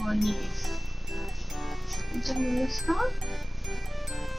뭐니? 깜짝 놀랐어?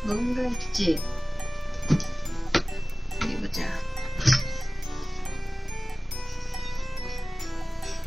뭔가 했지? 어디 보자.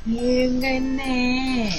뭔가 했네.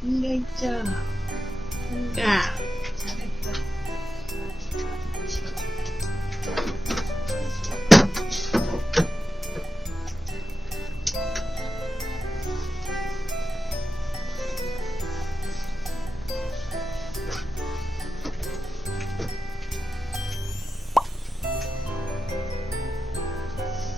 뭔가 있죠? 뭔가.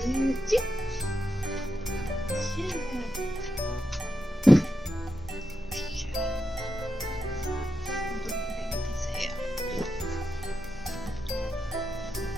쉽지?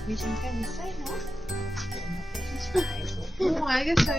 위생관 있어요? 어, 알겠어,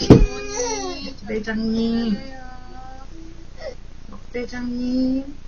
알겠어. 뭔가 치우고. 대장님, 먹대장님.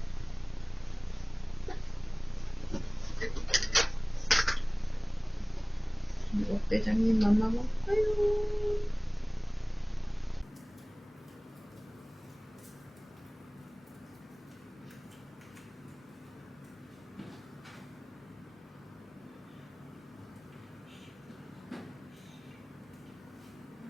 먹대장님 맘마 먹어요.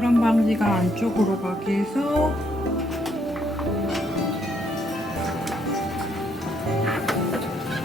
미끄럼 방지가 안쪽으로 가게 해서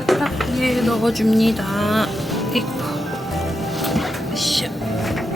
세탁기에 넣어줍니다. 이거. 으쌰,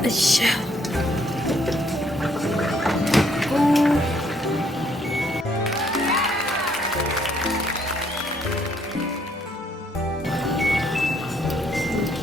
으쌰.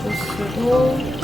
소스로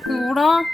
잡고 울어?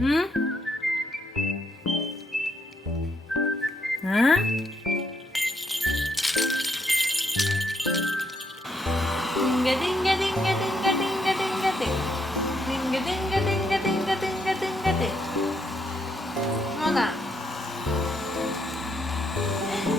응? 응?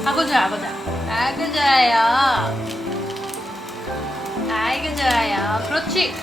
아구 좋아 아구 좋아 아구 좋아요 아이고 좋아요. 그렇지.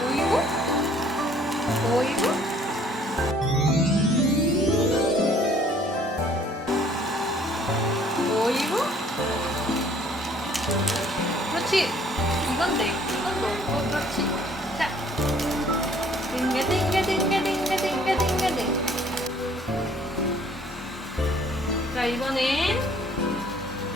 보이고? 보이고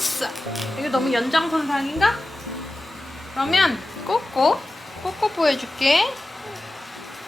바운스 이거 너무 연장선상인가? 그러면 꼬꼬 꼬꼬 보여줄게.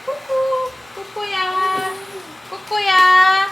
꼬꼬 꼬꼬야 꼬꼬야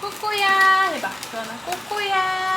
꼬꼬야. 해봐. 그러나 꼬꼬야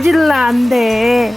승질나 안돼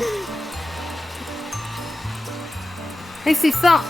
할 수 있어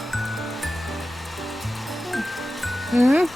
응?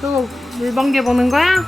저거 물번개 보는 거야?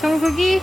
청소기?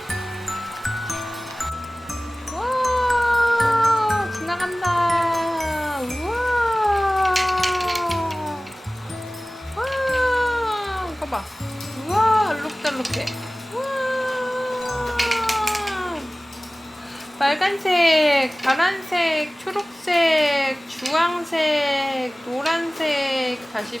빨간색 파란색 초록색 주황색 노란색 다시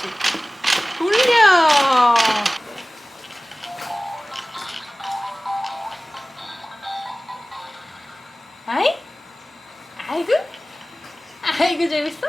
아직. 돌려. 아이? 아이고? 아이고 재밌어?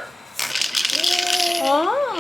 어.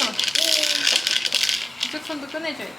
이쪽 손도 꺼내줘야 돼.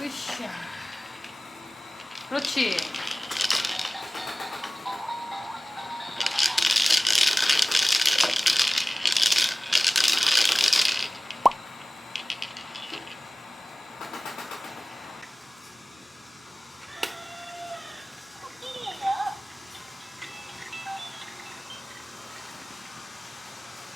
으쌰. 그렇지.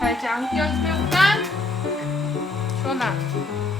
자 이제 안기 연습 해볼까? 주원아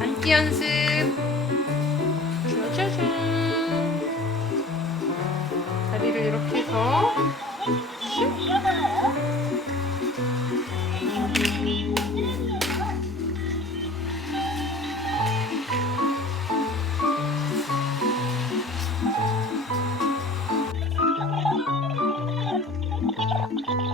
안기 연습 짜자잔 다리를 이렇게 해서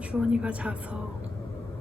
주원이가 자서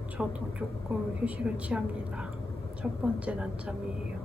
저도 조금 휴식을 취합니다. 첫 번째 낮잠이에요.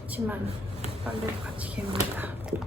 하지만 빨래를 같이 갭니다.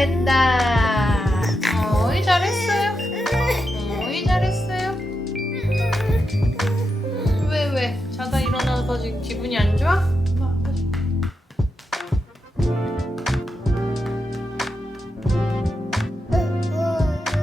잘했다. 어이 잘했어요. 어이 잘했어요. 왜 왜? 자다 일어나서 지금 기분이 안 좋아?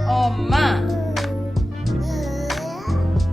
엄마.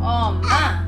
엄마. 엄마.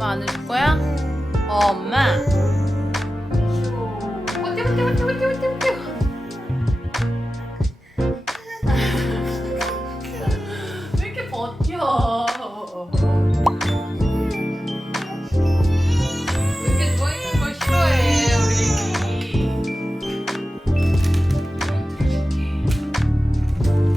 안아줄 거야? 엄마. 待って待っ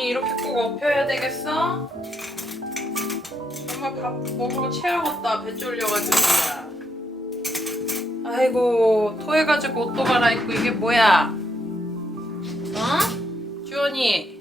아니 이렇게 꼭 업혀야 되겠어? 정말 밥 먹으러 채워갔다. 배 졸려가지고. 아이고 토해가지고 옷도 갈아입고 이게 뭐야? 어? 주원이.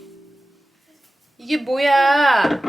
이게 뭐야?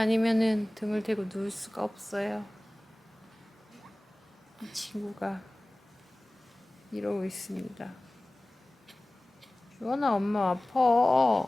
아니면은 등을 대고 누울 수가 없어요. 이 친구가 이러고 있습니다. 주원아 엄마 아파.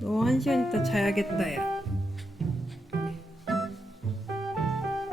너 한 시간 있다 자야겠다 야.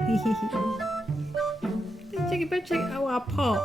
발차기 발차기 아우 아파.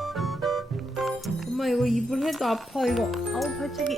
엄마 이거 입을 해도 아파. 이거 아우 발차기